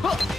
Ha!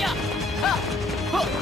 Yeah! Huh!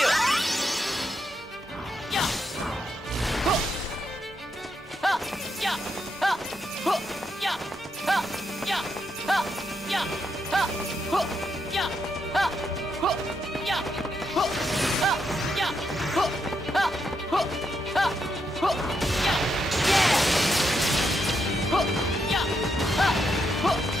呵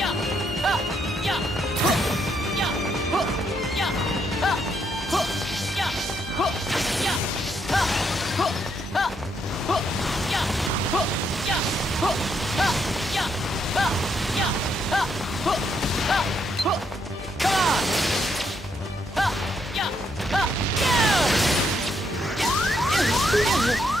Oh,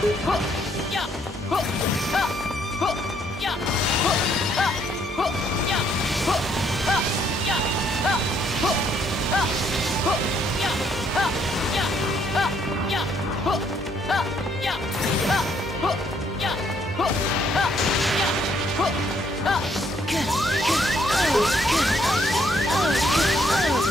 Good.